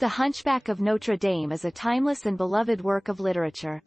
The Hunchback of Notre Dame is a timeless and beloved work of literature.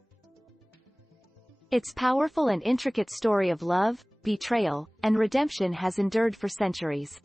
Its powerful and intricate story of love, betrayal, and redemption has endured for centuries.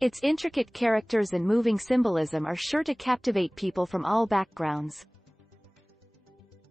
Its intricate characters and moving symbolism are sure to captivate people from all backgrounds.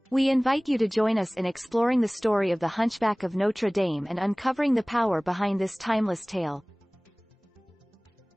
We invite you to join us in exploring the story of the Hunchback of Notre Dame and uncovering the power behind this timeless tale.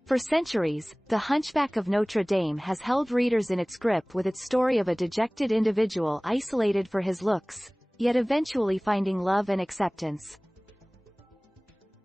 For centuries, The Hunchback of Notre Dame has held readers in its grip with its story of a dejected individual isolated for his looks, yet eventually finding love and acceptance.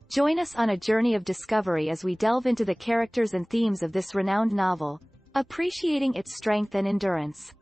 Join us on a journey of discovery as we delve into the characters and themes of this renowned novel, appreciating its strength and endurance.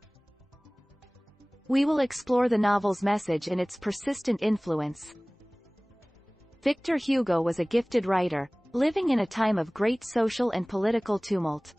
We will explore the novel's message and its persistent influence. Victor Hugo was a gifted writer, living in a time of great social and political tumult.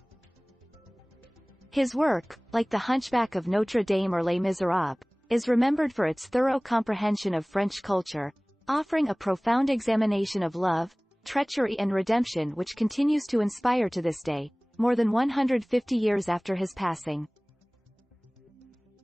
His work, like The Hunchback of Notre Dame or Les Miserables, is remembered for its thorough comprehension of French culture, offering a profound examination of love, treachery and redemption which continues to inspire to this day, more than 150 years after his passing.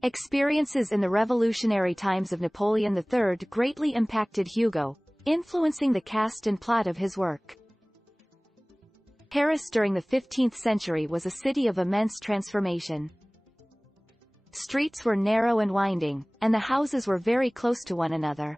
Experiences in the revolutionary times of Napoleon III greatly impacted Hugo, influencing the cast and plot of his work. Paris during the 15th century was a city of immense transformation. Streets were narrow and winding, and the houses were very close to one another.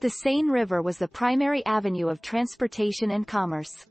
The Seine River was the primary avenue of transportation and commerce.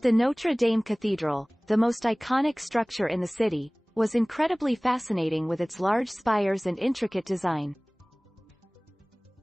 The Notre Dame Cathedral, the most iconic structure in the city, was incredibly fascinating with its large spires and intricate design.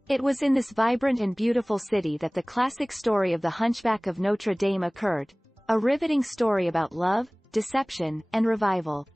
It was in this vibrant and beautiful city that the classic story of the Hunchback of Notre Dame occurred, a riveting story about love, deception, and revival.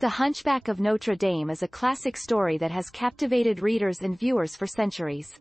The Hunchback of Notre Dame is a classic story that has captivated readers and viewers for centuries.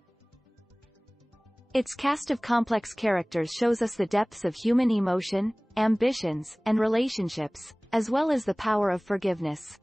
Its cast of complex characters shows us the depths of human emotion, ambitions, and relationships, as well as the power of forgiveness.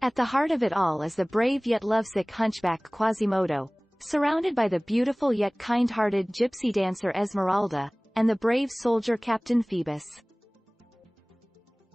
At the heart of it all is the brave yet lovesick hunchback Quasimodo, surrounded by the beautiful yet kind-hearted gypsy dancer Esmeralda, and the brave soldier Captain Phoebus.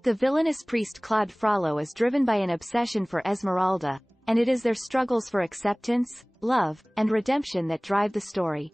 The villainous priest Claude Frollo is driven by an obsession for Esmeralda, and it is their struggles for acceptance, love, and redemption that drive the story.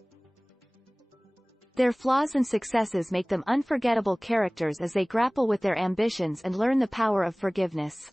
Their flaws and successes make them unforgettable characters as they grapple with their ambitions and learn the power of forgiveness.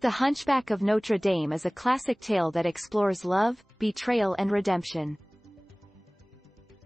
The Hunchback of Notre Dame is a classic tale that explores love, betrayal and redemption.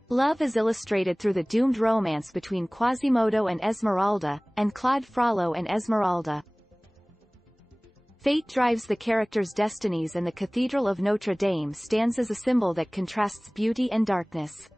Love is illustrated through the doomed romance between Quasimodo and Esmeralda, and Claude Frollo and Esmeralda. Fate drives the characters' destinies and the Cathedral of Notre Dame stands as a symbol that contrasts beauty and darkness.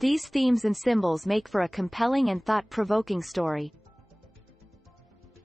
These themes and symbols make for a compelling and thought-provoking story.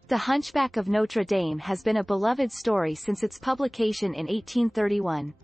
The Hunchback of Notre Dame has been a beloved story since its publication in 1831.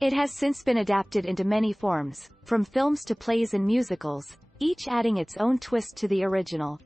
It has since been adapted into many forms, from films to plays and musicals, each adding its own twist to the original.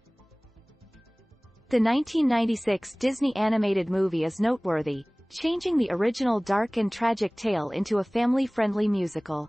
The 1996 Disney animated movie is noteworthy, changing the original dark and tragic tale into a family-friendly musical.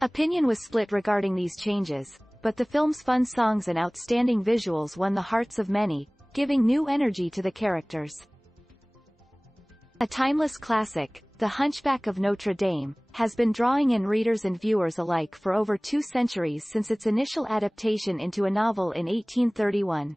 Opinion was split regarding these changes, but the film's fun songs and outstanding visuals won the hearts of many, giving new energy to the characters. A timeless classic, The Hunchback of Notre Dame, has been drawing in readers and viewers alike for over two centuries since its initial adaptation into a novel in 1831.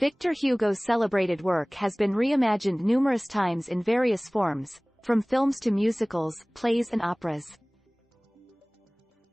Victor Hugo's celebrated work has been reimagined numerous times in various forms, from films to musicals, plays and operas.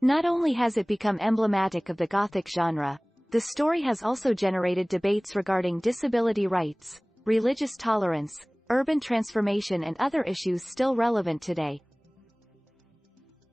Not only has it become emblematic of the Gothic genre, the story has also generated debates regarding disability rights, religious tolerance, urban transformation and other issues still relevant today.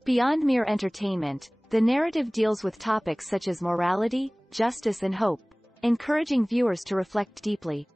Beyond mere entertainment, the narrative deals with topics such as morality, justice and hope, encouraging viewers to reflect deeply.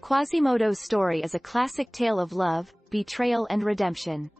Quasimodo's story is a classic tale of love, betrayal and redemption.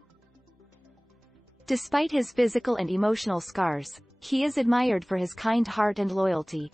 Despite his physical and emotional scars, he is admired for his kind heart and loyalty.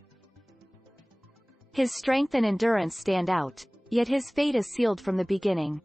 His strength and endurance stand out, yet his fate is sealed from the beginning.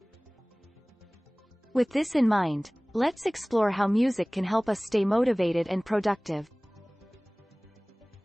With this in mind, let's explore how music can help us stay motivated and productive.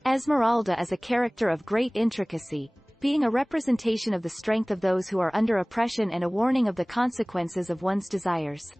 Esmeralda is a character of great intricacy, being a representation of the strength of those who are under oppression and a warning of the consequences of one's desires.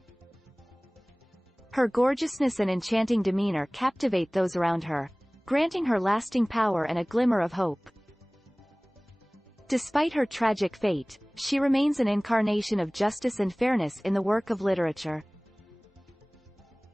Her gorgeousness and enchanting demeanor captivate those around her, granting her lasting power and a glimmer of hope. Despite her tragic fate, she remains an incarnation of justice and fairness in the work of literature.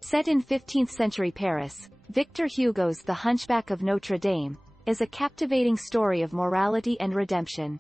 Set in 15th-century Paris, Victor Hugo's The Hunchback of Notre Dame is a captivating story of morality and redemption.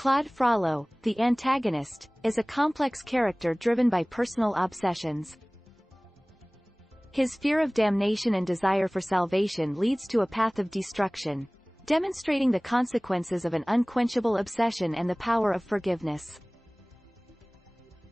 Claude Frollo, the antagonist, is a complex character driven by personal obsessions. His fear of damnation and desire for salvation leads to a path of destruction, demonstrating the consequences of an unquenchable obsession and the power of forgiveness.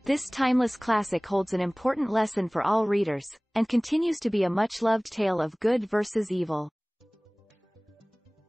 This timeless classic holds an important lesson for all readers, and continues to be a much-loved tale of good versus evil.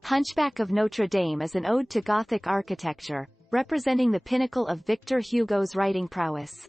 Hunchback of Notre Dame is an ode to Gothic architecture, representing the pinnacle of Victor Hugo's writing prowess.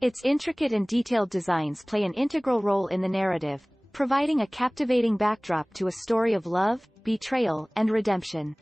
Its intricate and detailed designs play an integral role in the narrative, providing a captivating backdrop to a story of love, betrayal, and redemption.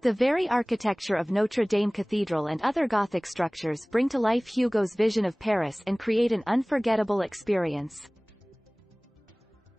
The very architecture of Notre Dame Cathedral and other Gothic structures bring to life Hugo's vision of Paris and create an unforgettable experience.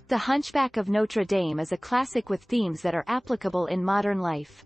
The Hunchback of Notre Dame is a classic with themes that are applicable in modern life.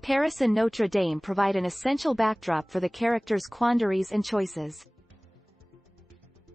Paris and Notre Dame provide an essential backdrop for the character's quandaries and choices.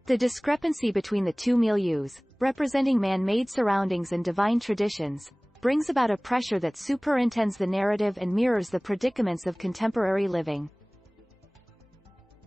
The discrepancy between the two milieus, representing man-made surroundings and divine traditions, brings about a pressure that superintends the narrative and mirrors the predicaments of contemporary living.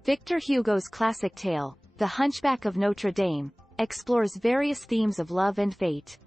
Victor Hugo's classic tale, The Hunchback of Notre Dame, explores various themes of love and fate.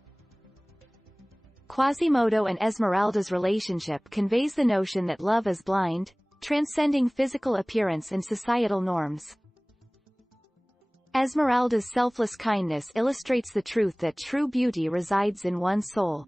Quasimodo and Esmeralda's relationship conveys the notion that love is blind, transcending physical appearance and societal norms. Esmeralda's selfless kindness illustrates the truth that true beauty resides in one's soul.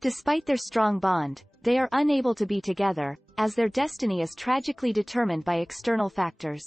Despite their strong bond, they are unable to be together, as their destiny is tragically determined by external factors.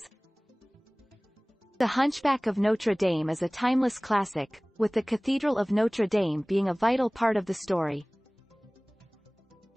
The Hunchback of Notre Dame is a timeless classic, with the Cathedral of Notre Dame being a vital part of the story.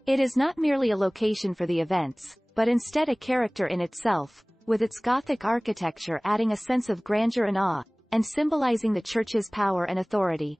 It is not merely a location for the events, but instead a character in itself, with its Gothic architecture adding a sense of grandeur and awe, and symbolizing the Church's power and authority.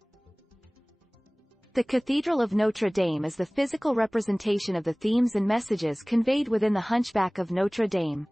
The Cathedral of Notre Dame is the physical representation of the themes and messages conveyed within the Hunchback of Notre Dame.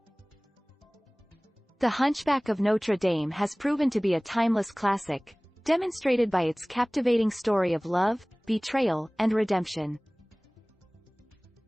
The Hunchback of Notre Dame has proven to be a timeless classic, demonstrated by its captivating story of love, betrayal, and redemption.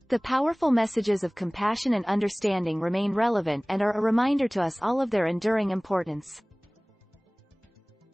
The powerful messages of compassion and understanding remain relevant and are a reminder to us all of their enduring importance.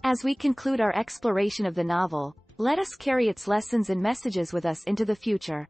As we conclude our exploration of the novel, let us carry its lessons and messages with us into the future.